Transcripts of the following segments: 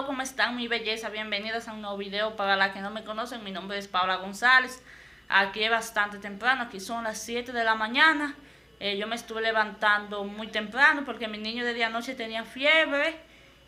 ¿cómo están mi belleza? Bienvenidas a un nuevo video. Para las que no me conocen, mi nombre es Paula González. Aquí es bastante temprano, aquí son las 7 de la mañana. Eh, yo me estuve levantando muy temprano porque mi niño de día noche tenía fiebre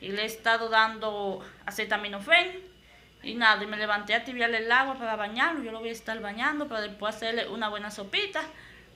y le he estado dando acetaminofén. Y nada, y me levanté a tibiarle el agua para bañarlo. Yo lo voy a estar bañando para después hacerle una buena sopita.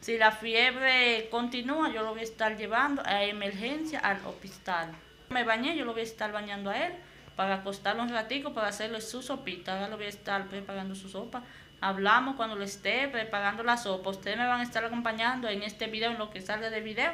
Si la fiebre continúa, yo lo voy a estar llevando a emergencia al hospital. Me bañé, yo lo voy a estar bañando a él para acostarlo un ratico para hacerle su sopita. Ahora lo voy a estar preparando su sopa. Hablamos cuando lo esté preparando la sopa. Ustedes me van a estar acompañando en este video, en lo que salga del video,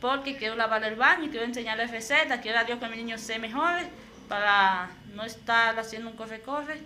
porque quiero lavar el baño quiero enseñarles recetas. Quiero a Dios que mi niño se mejore para no estar haciendo un corre-corre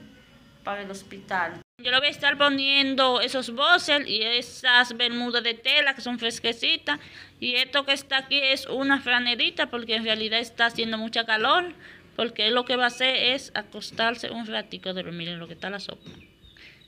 para el hospital. Yo le voy a estar poniendo esos boxers y esas bermudas de tela que son fresquecitas. Y esto que está aquí es una franerita porque en realidad está haciendo mucha calor. Porque lo que va a hacer es acostarse un ratico de dormir en lo que está la sopa.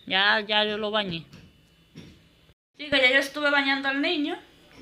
Ya, ya yo lo bañé. Sí, ya yo estuve bañando al niño.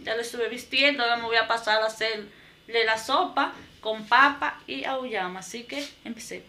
Ya lo estuve vistiendo. Ahora me voy a pasar a hacerle la sopa con papa y auyama. Así que empecé.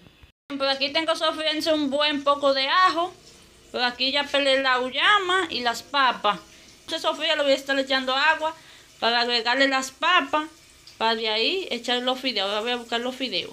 Por aquí tengo sofriendo un buen poco de ajo. Por aquí ya pelé la uyama y las papas. Entonces Sofía le voy a estar echando agua para agregarle las papas. Para de ahí echar los fideos. Ahora voy a buscar los fideos.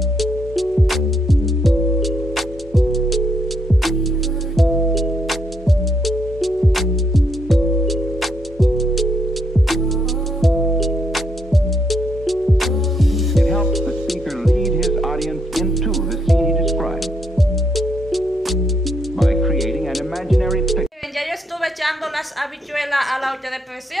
Ya yo estuve echando las habichuelas a la olla de presión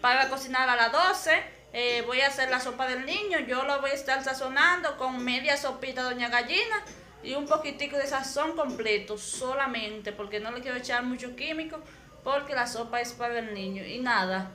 para cocinar a las 12. Eh, voy a hacer la sopa del niño. Yo lo voy a estar sazonando con media sopita doña gallina y un poquitico de sazón completo solamente porque no le quiero echar mucho químico porque la sopa es para el niño. Y nada,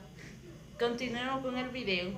continuemos con el video.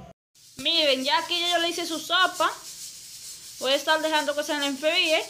Miren, ya aquí yo le hice su sopa. Voy a estar dejando que se le enfríe.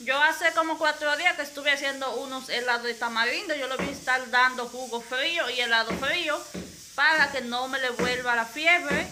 Yo hace como cuatro días que estuve haciendo unos helados de tamarindo. Yo voy a estar dando jugo frío y helado frío para que no me le vuelva la fiebre.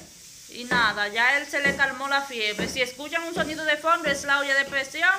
Y nada, ya él se le calmó la fiebre. Si escuchan un sonido de fondo es la olla de presión.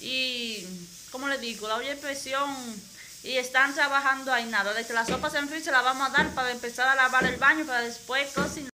Y, ¿cómo le digo? La olla de presión. Y están trabajando ahí nada. De que la sopa se enfríe se la vamos a dar para empezar a lavar el baño para después cocinar.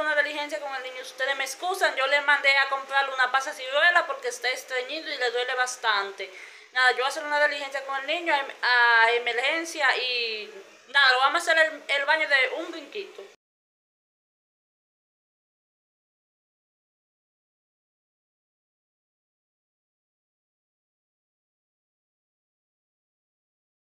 Una diligencia con el niño. Ustedes me excusan, yo le mandé a comprarle una pasa ciruela porque está estreñido y le duele bastante. Nada, yo voy a hacer una diligencia con el niño a, emergencia y nada, vamos a hacer el baño de un brinquito.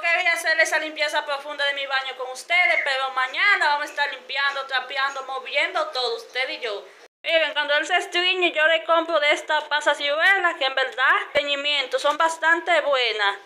Quería hacer esa limpieza profunda de mi baño con ustedes, pero mañana vamos a estar limpiando, trapeando, moviendo todo, usted y yo. Miren, cuando él se estriñe, yo le compro de estas pasas ciruelas, que en verdad, teñimiento, son bastante buenas.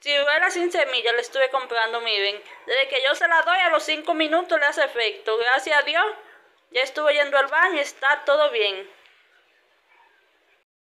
Ciruelas sin semilla le estuve comprando, miren. Desde que yo se la doy, a los 5 minutos le hace efecto. Gracias a Dios, ya estuve yendo al baño y está todo bien.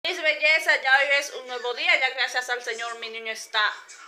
Mis belleza, ya hoy es un nuevo día, ya gracias al Señor mi niño está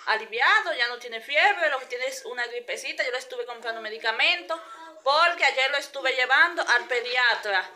aliviado, ya no tiene fiebre, lo que tiene es una gripecita, yo le estuve comprando medicamentos porque ayer lo estuve llevando al pediatra.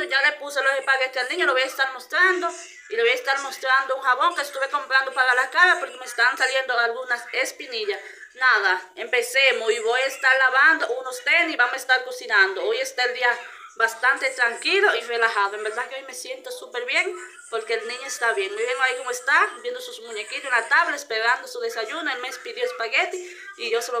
Ya le puse los espaguetis al niño, lo voy a estar mostrando y le voy a estar mostrando un jabón que estuve comprando para la cara porque me están saliendo algunas espinillas. Nada, empecemos y voy a estar lavando unos tenis, vamos a estar cocinando. Hoy está el día bastante tranquilo y relajado. En verdad que hoy me siento súper bien porque el niño está bien. Miren ahí cómo está, viendo sus muñequitos en la tabla, esperando su desayuno. Él me pidió espagueti y yo se lo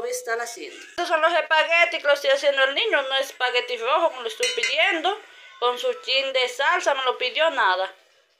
voy a estar haciendo. Estos son los espaguetis que lo estoy haciendo el niño, no es espagueti rojo como lo estoy pidiendo con su chin de salsa, me lo pidió nada.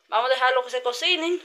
Vamos a dejarlo que se cocinen.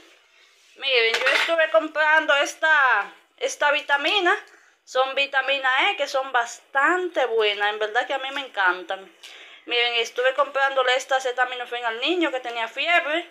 Miren, yo estuve comprando esta, esta vitamina. Son vitamina E que son bastante buenas. En verdad que a mí me encantan. Miren, estuve comprándole esta acetaminofén al niño que tenía fiebre.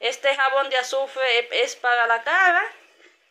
Este jabón de azufre es para la cara.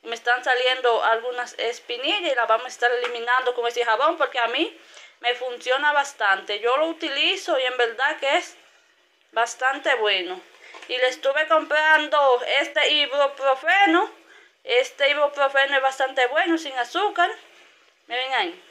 Me están saliendo algunas espinillas y las vamos a estar eliminando con ese jabón porque a mí me funciona bastante. Yo lo utilizo y en verdad que es bastante bueno. Y le estuve comprando este ibuprofeno. Este ibuprofeno es bastante bueno, sin azúcar. Miren ahí.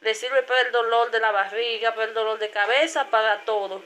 Le sirve para el dolor de la barriga, para el dolor de cabeza, para todo.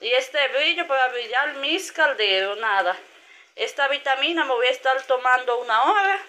Y este brillo para brillar mis calderos, nada. Esta vitamina me voy a estar tomando una hora.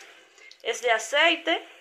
Es de aceite.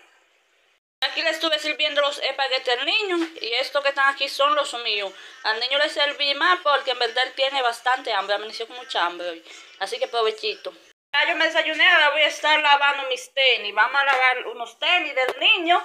Aquí le estuve sirviendo los espaguetis al niño y estos que están aquí son los míos. Al niño le serví más porque en verdad él tiene bastante hambre, amaneció con mucha hambre hoy. Así que provechito. Ya yo me desayuné, ahora voy a estar lavando mis tenis. Vamos a lavar unos tenis del niño,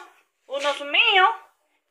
unos míos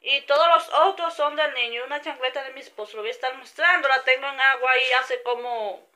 y todos los otros son del niño. Una chancleta de mi esposo, lo voy a estar mostrando. La tengo en agua ahí hace como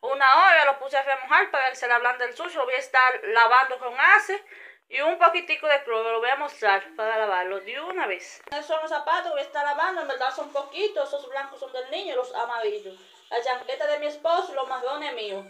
una hora, lo puse a remojar para que se la ablande el sucio. Lo voy a estar lavando con ace y un poquitico de cloro, lo voy a mostrar para lavarlo de una vez. Esos son los zapatos que voy a estar lavando, en verdad son poquitos, esos blancos son del niño, los amarillos. La chancleta de mi esposo y los marrones míos.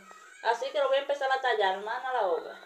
Así que lo voy a empezar a tallar, mano a la obra.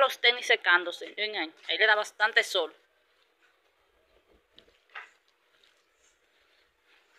Los tenis secándose. Ahí, ahí le da bastante sol.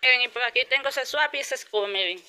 Miren, y por aquí tengo ese swap y ese score, miren.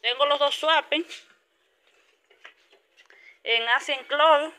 Tengo los dos swapping en Asian Cloro,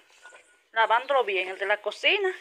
lavándolo bien, el de la cocina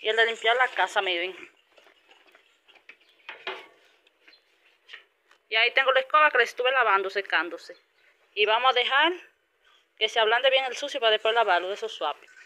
y el de limpiar la casa, miren. Y ahí tengo la escoba que le estuve lavando, secándose. Y vamos a dejar que se ablande bien el sucio para después lavarlo de esos swaps.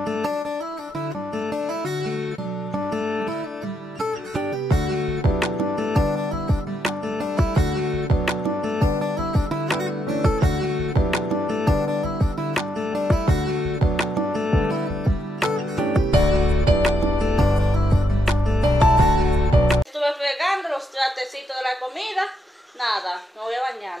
Nada, me voy a bañar.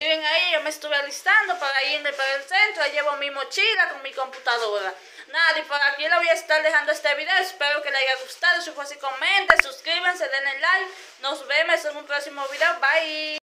Miren ahí, yo me estuve alistando para irme para el centro, llevo mi mochila con mi computadora. Nada, y por aquí le voy a estar dejando este video, espero que les haya gustado, si fue así comenten, suscríbanse, denle like, nos vemos en un próximo video, bye.